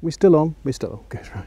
We still on? we're still on. Good, right.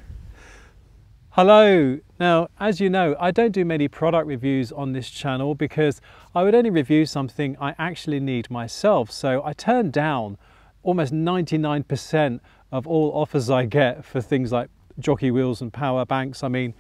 Hello. Now, as you know, I don't do many product reviews on this channel because I would only review something I actually need myself. So I turn down almost 99% of all offers I get for things like jockey wheels and power banks. I mean,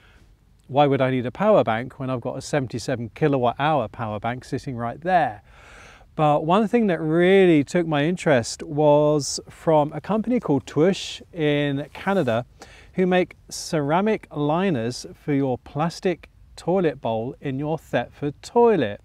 why would I need a power bank when I've got a 77 kilowatt hour power bank sitting right there? But one thing that really took my interest was from a company called Twusch in Canada who make ceramic liners for your plastic toilet bowl in your Thetford toilet.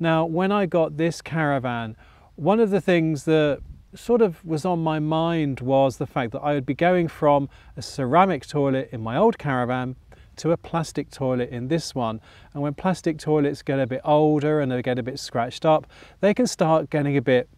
Now, when I got this caravan, one of the things that sort of was on my mind was the fact that I would be going from a ceramic toilet in my old caravan to a plastic toilet in this one. And when plastic toilets get a bit older and they get a bit scratched up, they can start getting a bit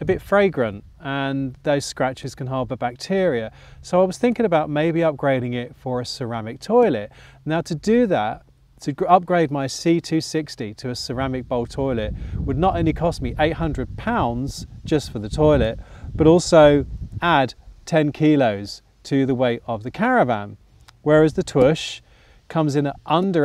a bit fragrant and those scratches can harbour bacteria. So I was thinking about maybe upgrading it for a ceramic toilet. Now to do that, to upgrade my C260 to a ceramic bowl toilet would not only cost me 800 pounds just for the toilet, but also add 10 kilos to the weight of the caravan whereas the Twusch comes in under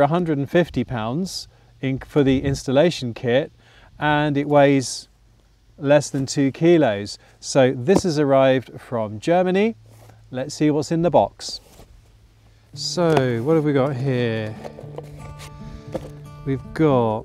150 pounds in, for the installation kit and it weighs less than two kilos. So this has arrived from Germany. Let's see what's in the box. So what have we got here? We've got,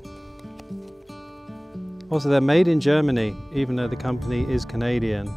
also they're made in Germany, even though the company is Canadian.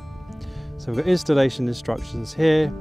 So we've got installation instructions here,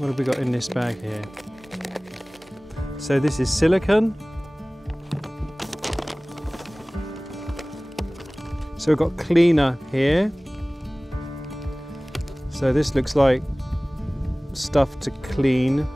what have we got in this bag here? So this is silicon. So we've got cleaner here. So this looks like stuff to clean,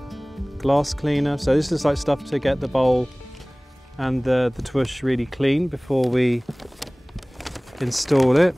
glass cleaner. So this looks like stuff to get the bowl and the, the Twusch really clean before we install it.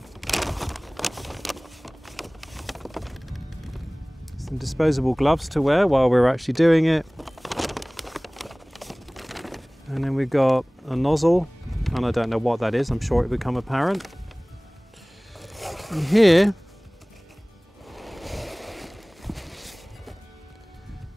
Some disposable gloves to wear while we're actually doing it. And then we've got a nozzle, and I don't know what that is, I'm sure it will become apparent. And here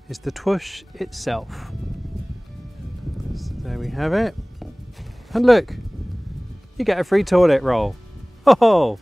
is the Twusch itself. So there we have it. And look, you get a free toilet roll. Oh,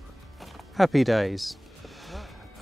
happy days.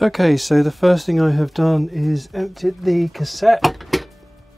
Okay, so the first thing I have done is emptied the cassette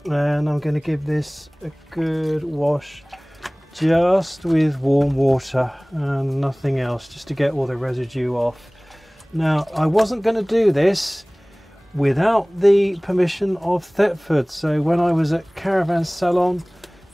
and I'm going to give this a good wash just with warm water and nothing else just to get all the residue off. Now I wasn't going to do this without the permission of Thetford so when I was at Caravan Salon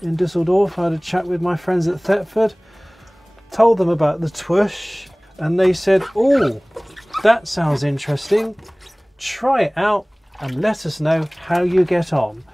in Dusseldorf I had a chat with my friends at Thetford told them about the Twusch and they said oh that sounds interesting. Try it out and let us know how you get on.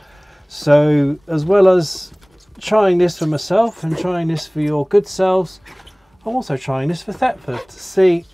So as well as trying this for myself and trying this for your good selves, I'm also trying this for Thetford to see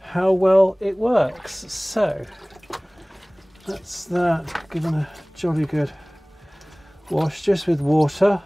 how well it works. So that's that, given a jolly good wash just with water.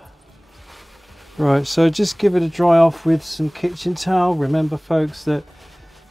Right, so just give it a dry off with some kitchen towel. Remember folks that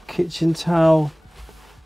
kitchen towel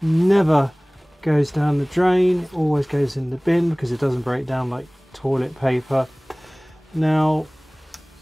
never goes down the drain always goes in the bin because it doesn't break down like toilet paper. Now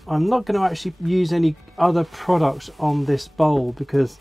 I'm not going to actually use any other products on this bowl because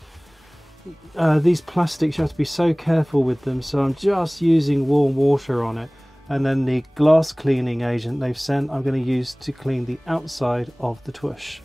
uh, these plastics you have to be so careful with them. So I'm just using warm water on it. And then the glass cleaning agent they've sent I'm going to use to clean the outside of the Twusch.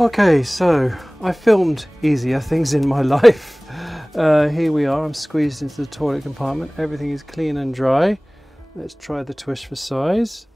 Okay, so I filmed easier things in my life. Uh, here we are, I'm squeezed into the toilet compartment. Everything is clean and dry. Let's try the Twusch for size.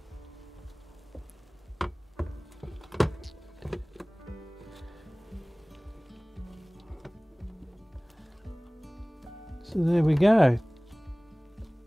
So there we go.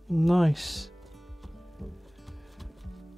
Nice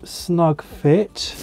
snug fit.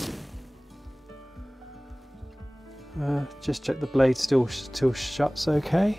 Uh, just check the blade still still shuts okay.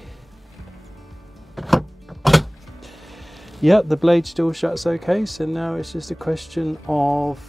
Yep, the blade still shuts okay, so now it's just a question of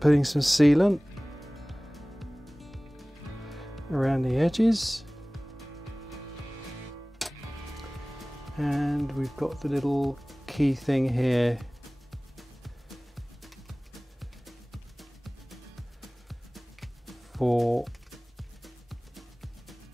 putting some sealant around the edges. And we've got the little key thing here for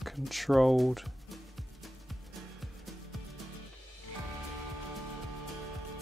controlled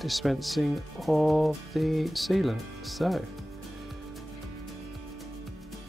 dispensing of the sealant. So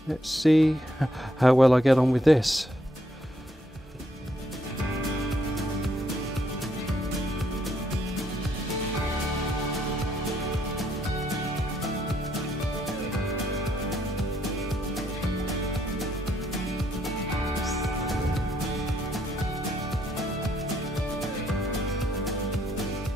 let's see how well I get on with this.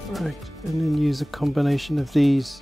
Right, and then use a combination of these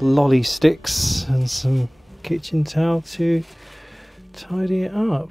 lolly sticks and some kitchen towel to tidy it up.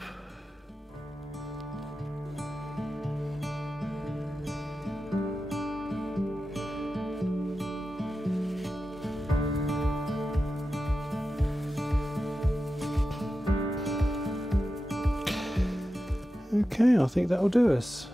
Okay, I think that'll do us.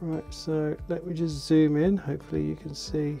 Right, so let me just zoom in. Hopefully you can see.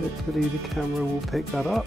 Hopefully the camera will pick that up.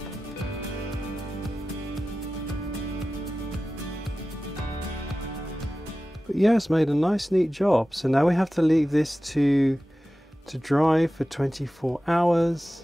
But yeah, it's made a nice neat job. So now we have to leave this to, to dry for 24 hours.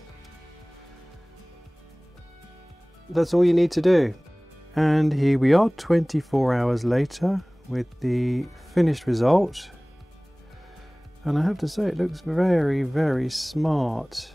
That's all you need to do. And here we are 24 hours later with the finished result. And I have to say it looks very, very smart.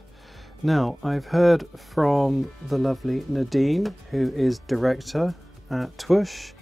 Now, I've heard from the lovely Nadine, who is director at Twusch,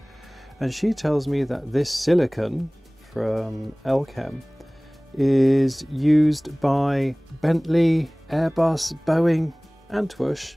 and she tells me that this silicon from Elkem is used by Bentley, Airbus, Boeing, and Twusch.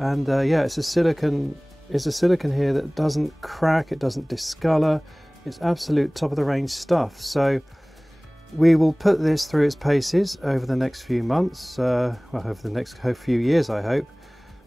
And uh, yeah, it's a silicon is a silicon here that doesn't crack, it doesn't discolor, it's absolute top of the range stuff. So we will put this through its paces over the next few months, uh, well over the next few years I hope,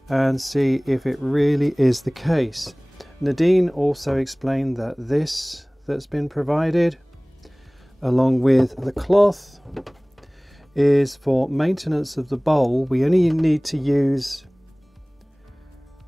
and see if it really is the case. Nadine also explained that this that's been provided along with the cloth is for maintenance of the bowl. We only need to use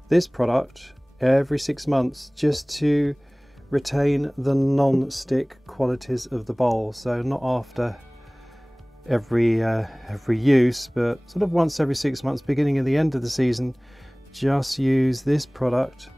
this product every six months just to retain the non-stick qualities of the bowl. So not after every uh, every use but sort of once every six months beginning and the end of the season just use this product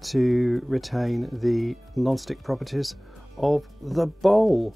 to retain the non-stick properties of the bowl.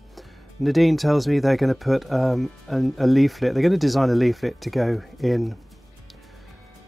Nadine tells me they're going to put um, an, a leaflet. They're going to design a leaflet to go in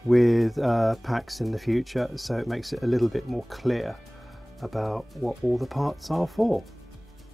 with uh, packs in the future so it makes it a little bit more clear about what all the parts are for.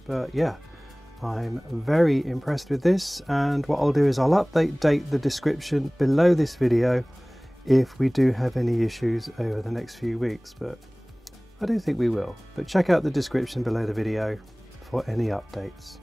But yeah I'm very impressed with this and what I'll do is I'll update date the description below this video if we do have any issues over the next few weeks but I don't think we will. But check out the description below the video for any updates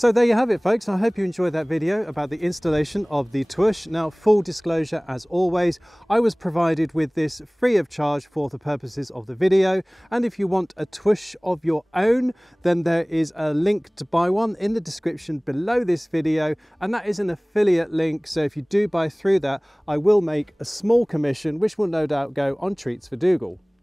so there you have it folks, I hope you enjoyed that video about the installation of the Twusch. Now full disclosure as always, I was provided with this free of charge for the purposes of the video and if you want a Twusch of your own then there is a link to buy one in the description below this video and that is an affiliate link so if you do buy through that I will make a small commission which will no doubt go on treats for Dougal.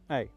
Hey.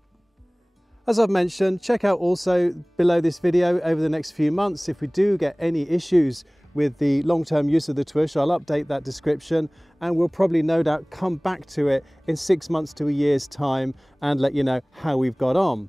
As I've mentioned, check out also below this video over the next few months if we do get any issues with the long-term use of the Twusch, I'll update that description and we'll probably no doubt come back to it in six months to a year's time and let you know how we've got on.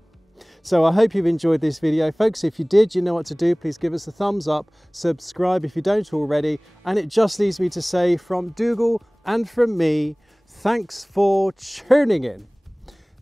So I hope you've enjoyed this video. Folks, if you did, you know what to do. Please give us a thumbs up, subscribe if you don't already. And it just leaves me to say from Dougal and from me, thanks for tuning in.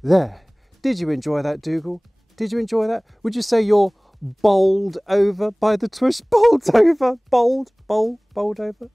There. Did you enjoy that, Dougal? Did you enjoy that? Would you say you're bowled over by the Twusch? Bowled over? Bowled? Bowled? Bowled over?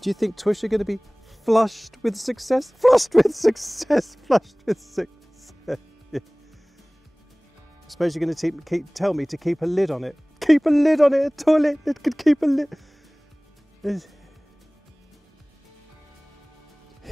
Do you think Twusch are going to be flushed with success? Flushed with success? Flushed with success? yeah. I suppose you're going to keep, keep, tell me to keep a lid on it. Keep a lid on it, a toilet that could keep a lid. Is-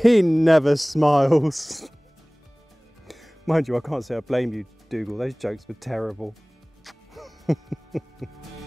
He never smiles. Mind you, I can't say I blame you, Dougal. Those jokes were terrible.